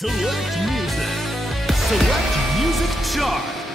Select music. Select music chart.